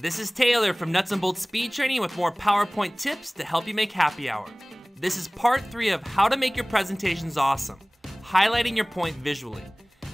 This is Taylor from Nuts and Bolts Speed Training with more PowerPoint tips to help you make happy hour. This is part three of how to make your presentations awesome, highlighting your point visually.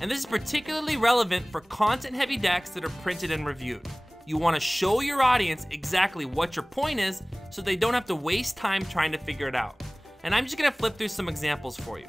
And this is particularly relevant for content heavy decks that are printed and reviewed. You wanna show your audience exactly what your point is so they don't have to waste time trying to figure it out. And I'm just gonna flip through some examples for you.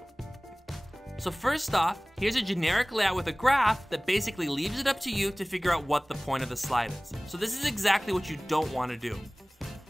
So first off, here's a generic layout with a graph that basically leaves it up to you to figure out what the point of the slide is. So this is exactly what you don't want to do.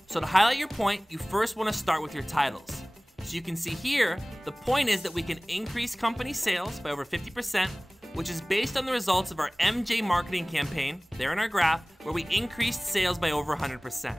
So to highlight your point, you first want to start with your titles. So you can see here, the point is that we can increase company sales by over 50%, which is based on the results of our MJ marketing campaign, there in our graph, where we increased sales by over 100%.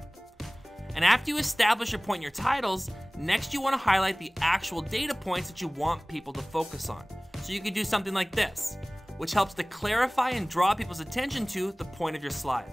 And after you establish your point in your titles, next you want to highlight the actual data points that you want people to focus on. So you could do something like this, which helps to clarify and draw people's attention to the point of your slide.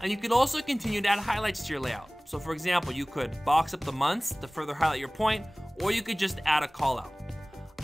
And you could also continue to add highlights to your layout. So for example, you could box up the months to further highlight your point, or you could just add a call out.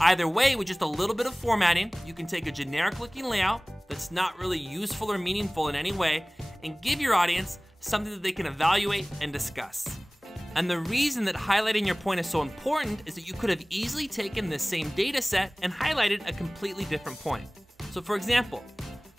Either way, with just a little bit of formatting, you can take a generic looking layout that's not really useful or meaningful in any way and give your audience something that they can evaluate and discuss. And the reason that highlighting your point is so important is that you could have easily taken this same data set and highlighted a completely different point. So for example,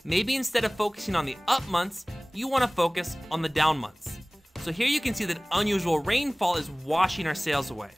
maybe instead of focusing on the up months, you want to focus on the down months. So here you can see that unusual rainfall is washing our sales away.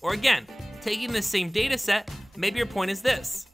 Or again, taking the same data set, maybe your point is this.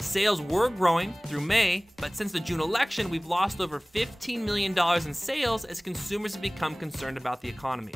Sales were growing through May, but since the June election, we've lost over $15 million in sales as consumers have become concerned about the economy.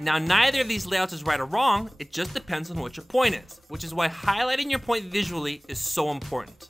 Now, neither of these layouts is right or wrong, it just depends on what your point is, which is why highlighting your point visually is so important.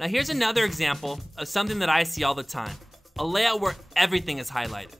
Now, here's another example of something that I see all the time a layout where everything is highlighted.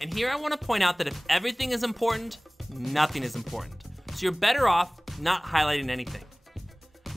And here I want to point out that if everything is important, nothing is important. So you're better off not highlighting anything.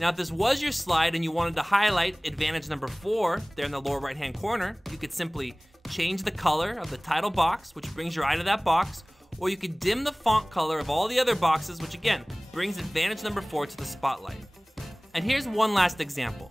Now, if this was your slide and you wanted to highlight advantage number four there in the lower right hand corner, you could simply change the color of the title box, which brings your eye to that box, or you could dim the font color of all the other boxes, which again, brings advantage number four to the spotlight. And here's one last example.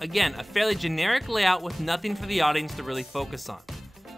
Again, a fairly generic layout with nothing for the audience to really focus on.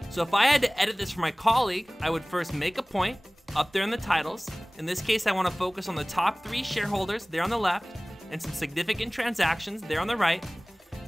So if I had to edit this for my colleague, I would first make a point up there in the titles. In this case, I want to focus on the top three shareholders there on the left, and some significant transactions there on the right.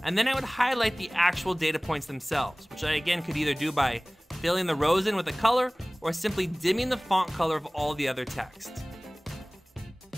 And then I would highlight the actual data points themselves, which I again could either do by filling the rows in with a color or simply dimming the font color of all the other text.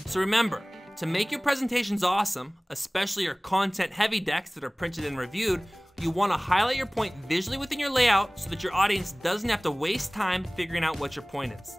So remember, to make your presentations awesome, especially your content heavy decks that are printed and reviewed, you want to highlight your point visually within your layout so that your audience doesn't have to waste time figuring out what your point is.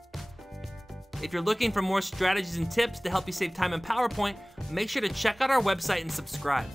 If you're looking for more strategies and tips to help you save time in PowerPoint, make sure to check out our website and subscribe.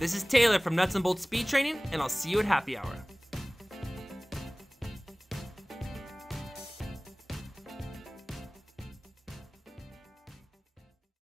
This is Taylor from Nuts and Bolts Speed Training, and I'll see you at happy hour.